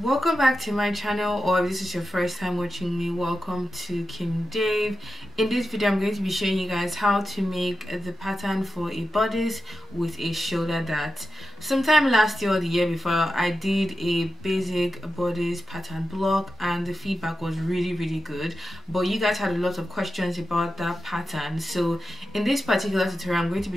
welcome back to my channel or if this is your first time watching me welcome to kim dave. In this video i'm going to be showing you guys how to make the pattern for a bodice with a shoulder dart. Sometime last year or the year before i did a basic bodice pattern block and the feedback was really really good. But you guys had a lot of questions about that pattern. So in this particular tutorial i'm going to be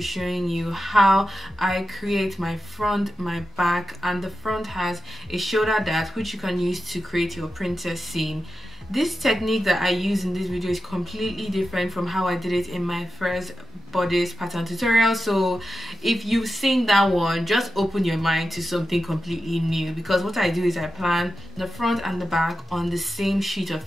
showing you how i create my front my back and the front has a shoulder dart which you can use to create your princess seam. This technique that I use in this video is completely different from how I did it in my first bodice pattern tutorial. So if you've seen that one just open your mind to something completely new because what I do is I plan the front and the back on the same sheet of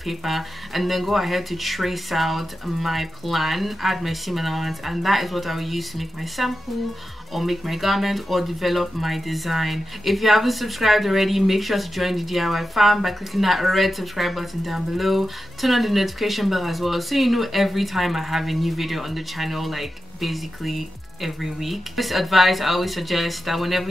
paper and then go ahead to trace out my plan add my seam allowance and that is what I will use to make my sample or make my garment or develop my design. If you haven't subscribed already, make sure to join the DIY fam by clicking that red subscribe button down below. Turn on the notification bell as well so you know every time I have a new video on the channel like basically every week. This advice I always suggest that whenever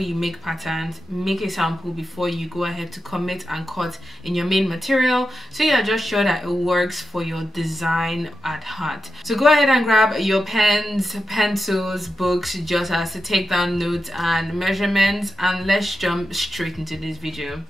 you make patterns, make a sample before you go ahead to commit and cut in your main material so you're just sure that it works for your design at heart. So go ahead and grab your pens, pencils, books, just as to take down notes and measurements and let's jump straight into this video.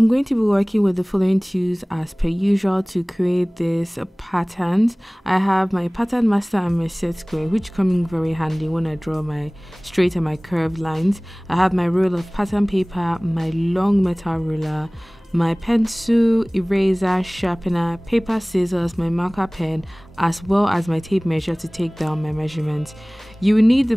I'm going to be working with the following tools as per usual to create this pattern. I have my pattern master and my set square which come in very handy when I draw my straight and my curved lines. I have my roll of pattern paper, my long metal ruler, my pencil, eraser, sharpener, paper scissors, my marker pen, as well as my tape measure to take down my measurements. You will need the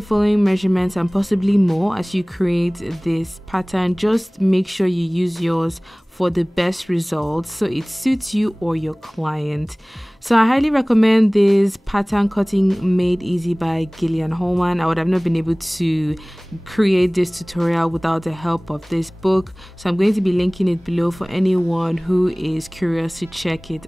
following measurements and possibly more as you create this pattern. Just make sure you use yours for the best results so it suits you or your client. So I highly recommend this pattern cutting made easy by Gillian Holman. I would have not been able to create this tutorial without the help of this book. So I'm going to be linking it below for anyone who is curious to check it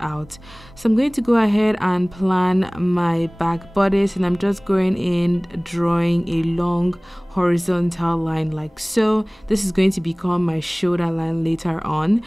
out. So I'm going to go ahead and plan my back bodice and I'm just going in drawing a long horizontal line like so. This is going to become my shoulder line later on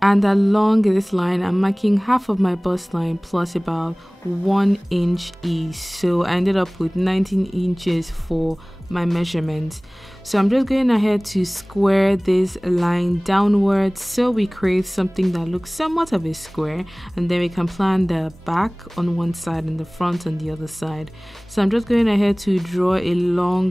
and along this line I'm marking half of my bust line plus about one inch each so I ended up with 19 inches for my measurements so I'm just going ahead to square this line downwards so we create something that looks somewhat of a square. And then we can plan the back on one side and the front on the other side. So I'm just going ahead to draw a long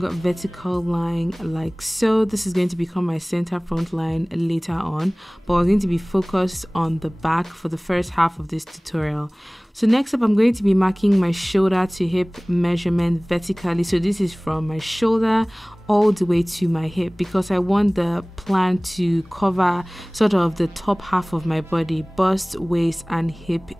vertical line like so. This is going to become my center front line later on but we're going to be focused on the back for the first half of this tutorial. So next up, I'm going to be marking my shoulder to hip measurement vertically. So this is from my shoulder all the way to my hip because I want the plan to cover sort of the top half of my body, bust, waist, and hip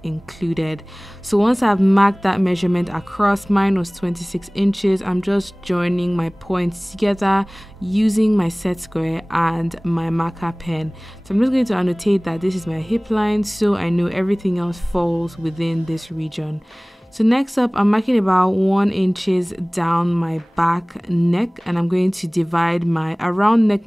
included. So once I've marked that measurement across, mine was 26 inches, I'm just joining my points together using my set square and my marker pen. So I'm just going to annotate that this is my hip line so I know everything else falls within this region. So next up, I'm marking about one inches down my back neck and I'm going to divide my around neck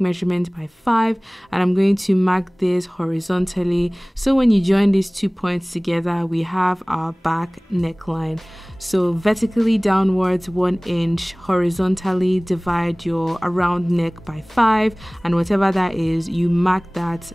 measurement by five and I'm going to mark this horizontally. So when you join these two points together, we have our back neckline. So vertically downwards one inch, horizontally divide your around neck by five and whatever that is, you mark that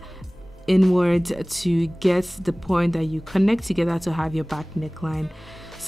inward to get the point that you connect together to have your back neckline.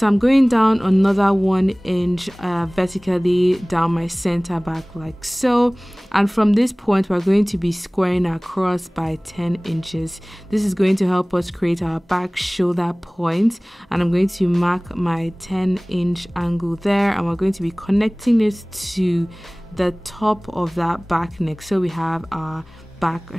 So I'm going down another one inch uh, vertically down my center back like so. And from this point, we're going to be squaring across by 10 inches. This is going to help us create our back shoulder point. And I'm going to mark my 10 inch angle there. And we're going to be connecting it to the top of that back neck. So we have our back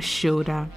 shoulder.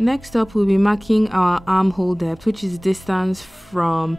Next up, we'll be marking our armhole depth, which is distance from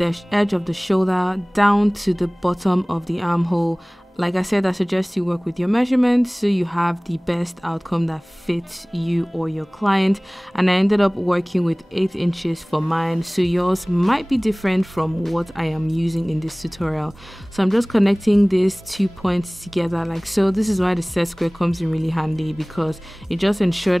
the edge of the shoulder down to the bottom of the armhole like I said, I suggest you work with your measurements so you have the best outcome that fits you or your client. And I ended up working with 8 inches for mine, so yours might be different from what I am using in this tutorial. So I'm just connecting these two points together like so. This is why the set square comes in really handy because it just ensures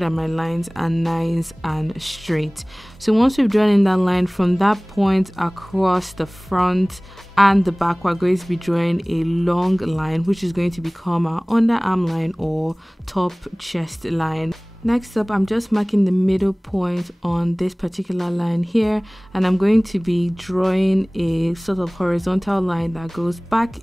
that my lines are nice and straight. So once we've drawn in that line from that point across the front and the back, we're going to be drawing a long line which is going to become our underarm line or top chest line. Next up, I'm just marking the middle point on this particular line here and I'm going to be drawing a sort of horizontal line that goes back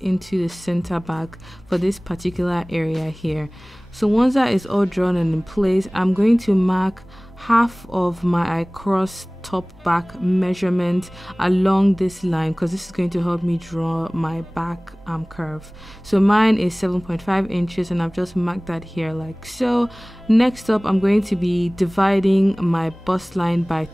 into the center back for this particular area here. So once that is all drawn and in place, I'm going to mark half of my cross top back measurement along this line because this is going to help me draw my back arm curve. So mine is 7.5 inches and I've just marked that here like so. Next up I'm going to be dividing my bust line by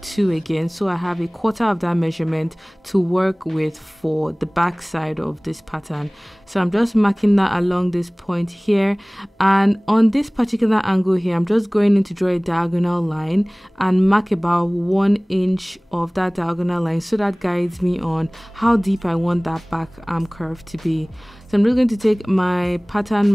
two again. So I have a quarter of that measurement to work with for the back side of this pattern. So I'm just marking that along this point here. And on this particular angle here I'm just going in to draw a diagonal line and mark about one inch of that diagonal line so that guides me on how deep I want that back arm curve to be. So I'm just going to take my pattern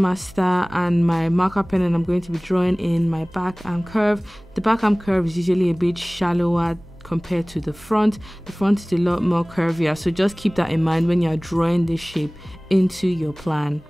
master and my marker pen and I'm going to be drawing in my back arm curve. The back arm curve is usually a bit shallower compared to the front. The front is a lot more curvier. So just keep that in mind when you're drawing this shape into your plan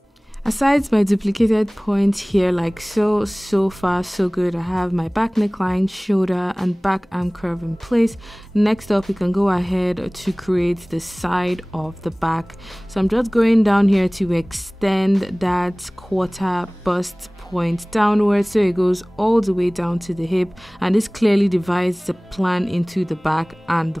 Aside my duplicated point here like so so far so good. I have my back neckline shoulder and back arm curve in place. Next up we can go ahead to create the side of the back. So I'm just going down here to extend that quarter bust point downwards. So it goes all the way down to the hip and this clearly divides the plan into the back and the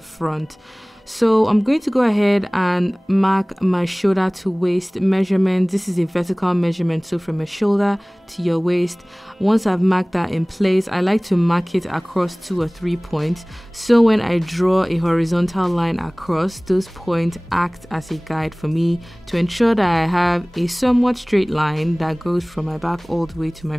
front so I'm going to go ahead and mark my shoulder to waist measurement. This is a vertical measurement, so from your shoulder to your waist. Once I've marked that in place, I like to mark it across two or three points. So when I draw a horizontal line across, those points act as a guide for me to ensure that I have a somewhat straight line that goes from my back all the way to my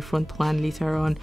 front plan later on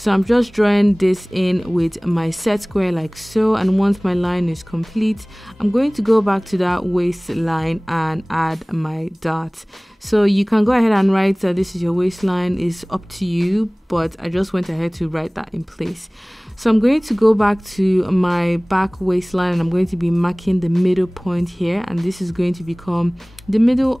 so I'm just drawing this in with my set square like so and once my line is complete I'm going to go back to that waistline and add my dot so you can go ahead and write that this is your waistline is up to you but I just went ahead to write that in place. So I'm going to go back to my back waistline and I'm going to be marking the middle point here and this is going to become the middle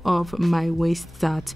of my waist dart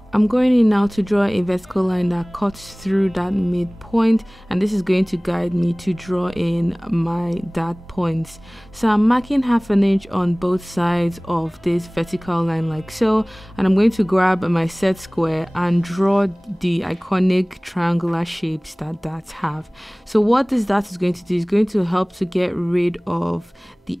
I'm going in now to draw a vertical line that cuts through that midpoint and this is going to guide me to draw in my dart points. So I'm marking half an inch on both sides of this vertical line like so and I'm going to grab my set square and draw the iconic triangular shapes that darts have. So what this dart is going to do is going to help to get rid of the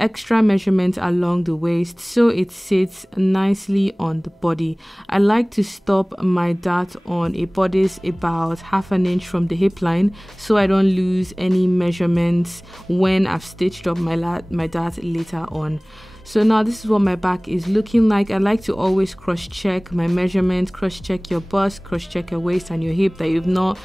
extra measurement along the waist so it sits nicely on the body. I like to stop my dart on a bodice about half an inch from the hip line so I don't lose any measurements when I've stitched up my, my dart later on. So now this is what my back is looking like. I like to always cross check my measurements, cross check your bust, cross check your waist and your hip that you've not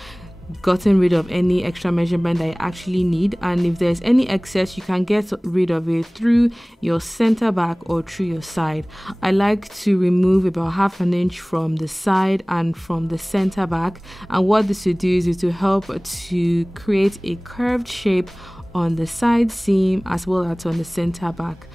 gotten rid of any extra measurement that you actually need. And if there's any excess you can get rid of it through your center back or through your side. I like to remove about half an inch from the side and from the center back. And what this will do is it will help to create a curved shape on the side seam as well as on the center back.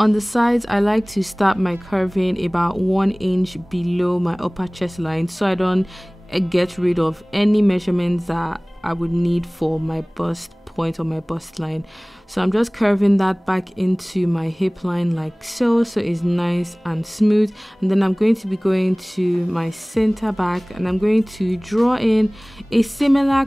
On the sides, I like to start my curving about one inch below my upper chest line so I don't Eh, get rid of any measurements that I would need for my bust point or my bust line. So I'm just curving that back into my hip line like so, so it's nice and smooth. And then I'm going to be going to my center back and I'm going to draw in a similar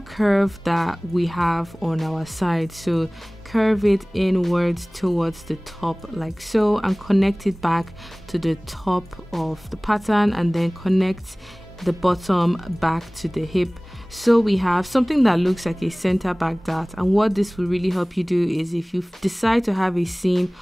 curve that we have on our side. So curve it inwards towards the top like so and connect it back to the top of the pattern and then connect the bottom back to the hip. So we have something that looks like a center back dart and what this will really help you do is if you decide to have a seam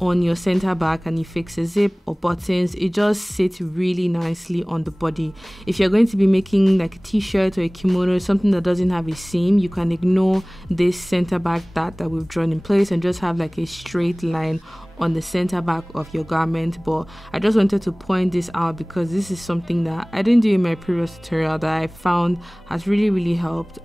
on your center back and you fix a zip or buttons it just sits really nicely on the body. If you're going to be making like a t-shirt or a kimono something that doesn't have a seam you can ignore this center back dart that we've drawn in place and just have like a straight line on the center back of your garment. But i just wanted to point this out because this is something that i didn't do in my previous tutorial that i found has really really helped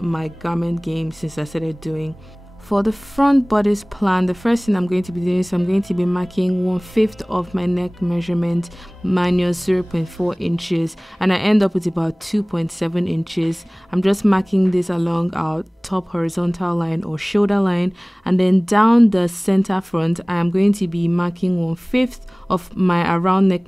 my garment game since i started doing for the front bodice plan, the first thing I'm going to be doing is I'm going to be marking one fifth of my neck measurement minus 0.4 inches and I end up with about 2.7 inches. I'm just marking this along our top horizontal line or shoulder line. And then down the center front I am going to be marking one fifth of my around neck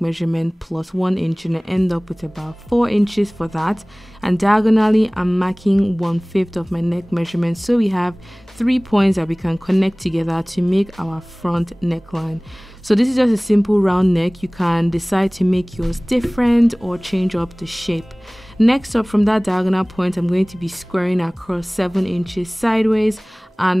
measurement plus one inch. And I end up with about four inches for that. And diagonally I'm marking one fifth of my neck measurement. So we have three points that we can connect together to make our front neckline so this is just a simple round neck. You can decide to make yours different or change up the shape next up from that diagonal point i'm going to be squaring across seven inches sideways. And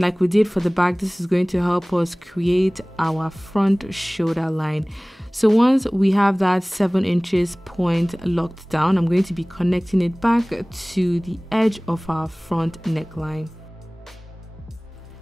like we did for the back this is going to help us create our front shoulder line. So once we have that seven inches point locked down i'm going to be connecting it back to the edge of our front neckline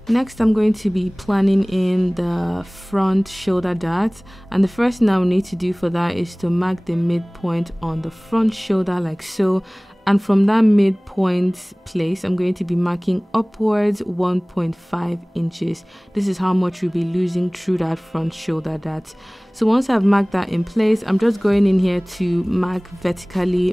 Next, I'm going to be planning in the front shoulder dart. And the first thing I will need to do for that is to mark the midpoint on the front shoulder like so. And from that midpoint place I'm going to be marking upwards 1.5 inches. This is how much we'll be losing through that front shoulder dart. So once I've marked that in place I'm just going in here to mark vertically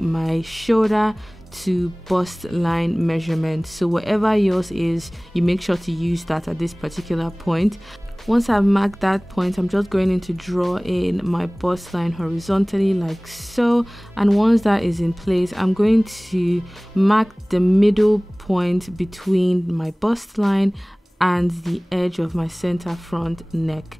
my shoulder to bust line measurement so whatever yours is you make sure to use that at this particular point. Once I've marked that point I'm just going in to draw in my bust line horizontally like so. And once that is in place I'm going to mark the middle point between my bust line and the edge of my center front neck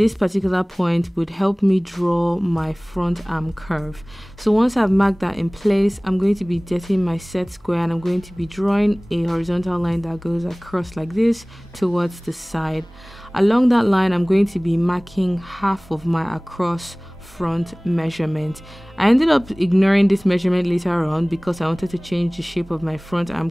this particular point would help me draw my front arm curve. So once I've marked that in place I'm going to be getting my set square and I'm going to be drawing a horizontal line that goes across like this towards the side. Along that line I'm going to be marking half of my across front measurement. I ended up ignoring this measurement later on because I wanted to change the shape of my front arm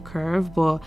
curve but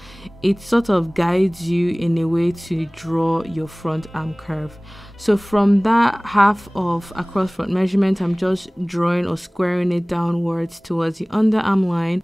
it sort of guides you in a way to draw your front arm curve. So from that half of across front measurement I'm just drawing or squaring it downwards towards the underarm line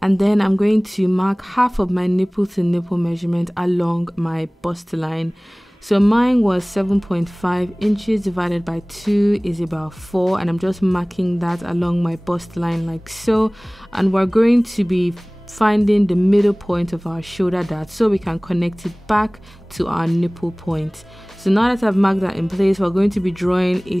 and then I'm going to mark half of my nipple to nipple measurement along my bust line. So mine was 7.5 inches divided by 2 is about 4 and I'm just marking that along my bust line like so and we're going to be finding the middle point of our shoulder dart so we can connect it back to our nipple point. So now that I've marked that in place, we're going to be drawing a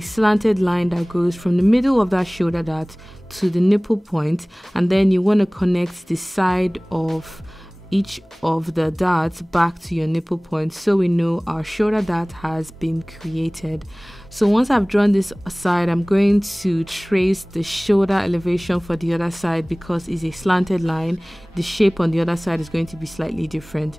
slanted line that goes from the middle of that shoulder dart to the nipple point and then you want to connect the side of each of the darts back to your nipple point so we know our shoulder dart has been created. So once I've drawn this aside, I'm going to trace the shoulder elevation for the other side because it's a slanted line. The shape on the other side is going to be slightly different.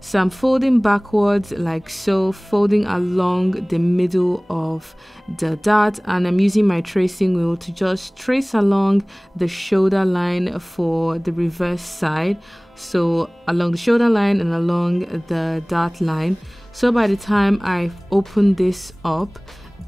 So I'm folding backwards like so, folding along the middle of the dart and I'm using my tracing wheel to just trace along the shoulder line for the reverse side so along the shoulder line and along the dart line. So by the time I've opened this up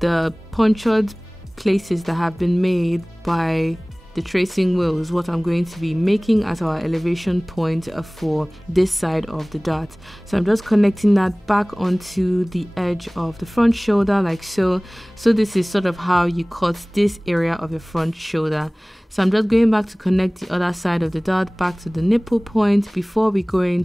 the punctured places that have been made by the tracing wheel is what I'm going to be making as our elevation point uh, for this side of the dart. So I'm just connecting that back onto the edge of the front shoulder like so. So this is sort of how you cut this area of your front shoulder. So I'm just going back to connect the other side of the dart back to the nipple point before we go in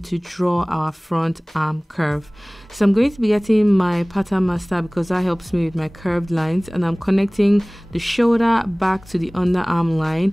to draw our front arm curve. So I'm going to be getting my pattern master because that helps me with my curved lines and I'm connecting the shoulder back to the underarm line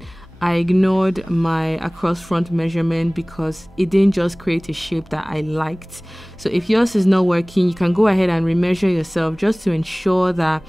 I ignored my across front measurement because it didn't just create a shape that I liked. So if yours is not working, you can go ahead and remeasure yourself just to ensure that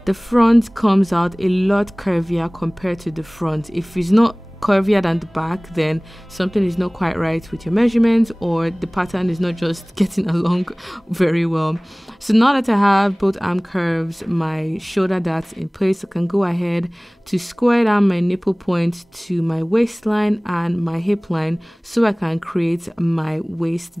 the front comes out a lot curvier compared to the front if it's not curvier than the back, then something is not quite right with your measurements or the pattern is not just getting along very well. So now that I have both arm curves, my shoulder darts in place, I can go ahead to square down my nipple point to my waistline and my hip line so I can create my waist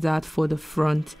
dart for the front.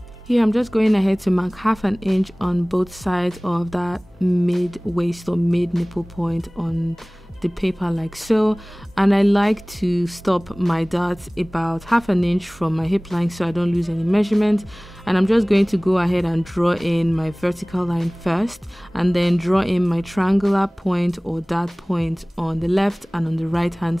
Here I'm just going ahead to mark half an inch on both sides of that mid waist or mid nipple point on the paper like so and I like to stop my dart about half an inch from my hip line so I don't lose any measurement and I'm just going to go ahead and draw in my vertical line first and then draw in my triangular point or dart point on the left and on the right hand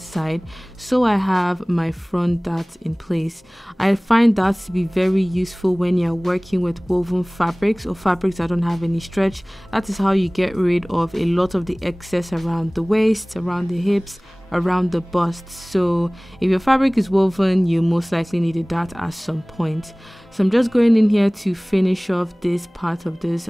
side so I have my front dart in place. I find that to be very useful when you're working with woven fabrics or fabrics that don't have any stretch. That is how you get rid of a lot of the excess around the waist, around the hips, around the bust. So if your fabric is woven you most likely need a dart at some point. So i'm just going in here to finish off this part of this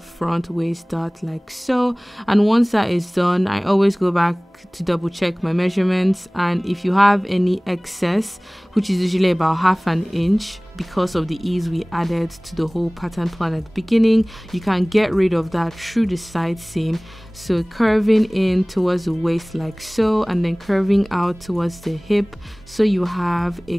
front waist dart like so. And once that is done i always go back to double check my measurements. And if you have any excess which is usually about half an inch because of the ease we added to the whole pattern plan at the beginning you can get rid of that through the side seam. So curving in towards the waist like so and then curving out towards the hip so you have a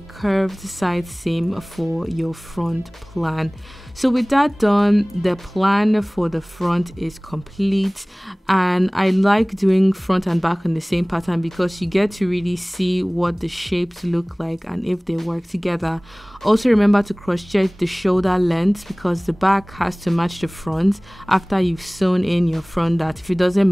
curved side seam for your front plan. So with that done the plan for the front is complete and i like doing front and back on the same pattern because you get to really see what the shapes look like and if they work together. Also remember to cross check the shoulder length because the back has to match the front after you've sewn in your front. That if it doesn't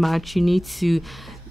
match you need to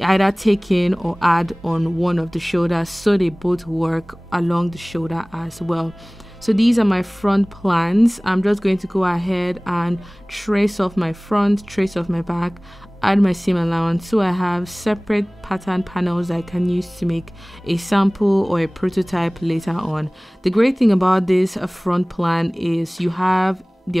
either take in or add on one of the shoulders so they both work along the shoulder as well so these are my front plans. I'm just going to go ahead and trace off my front, trace off my back, add my seam allowance so I have separate pattern panels I can use to make a sample or a prototype later on. The great thing about this uh, front plan is you have the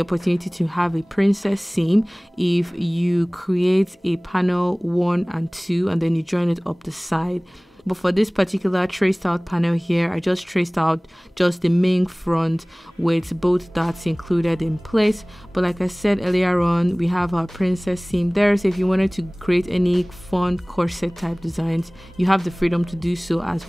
opportunity to have a princess seam if you create a panel one and two and then you join it up the side but for this particular traced out panel here I just traced out just the main front with both darts included in place. But like I said earlier on we have our princess seam there. So if you wanted to create any fun corset type designs you have the freedom to do so as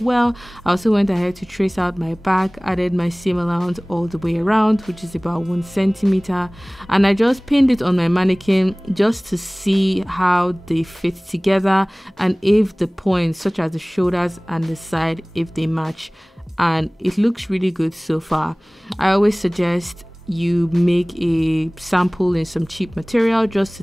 well. I also went ahead to trace out my back added my seam allowance all the way around which is about one centimeter. And I just pinned it on my mannequin just to see how they fit together and if the points such as the shoulder shoulders and the side if they match and it looks really good so far. I always suggest you make a sample in some cheap material just to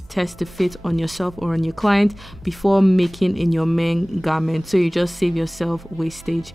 test the fit on yourself or on your client before making in your main garment. So you just save yourself wastage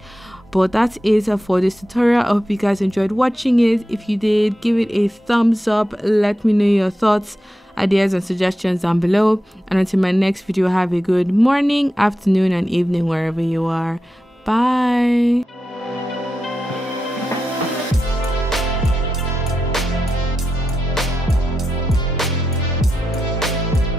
but that is for this tutorial i hope you guys enjoyed watching it if you did give it a thumbs up let me know your thoughts ideas and suggestions down below. And until my next video, have a good morning, afternoon, and evening wherever you are. Bye.